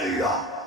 哎呀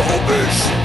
Bitch.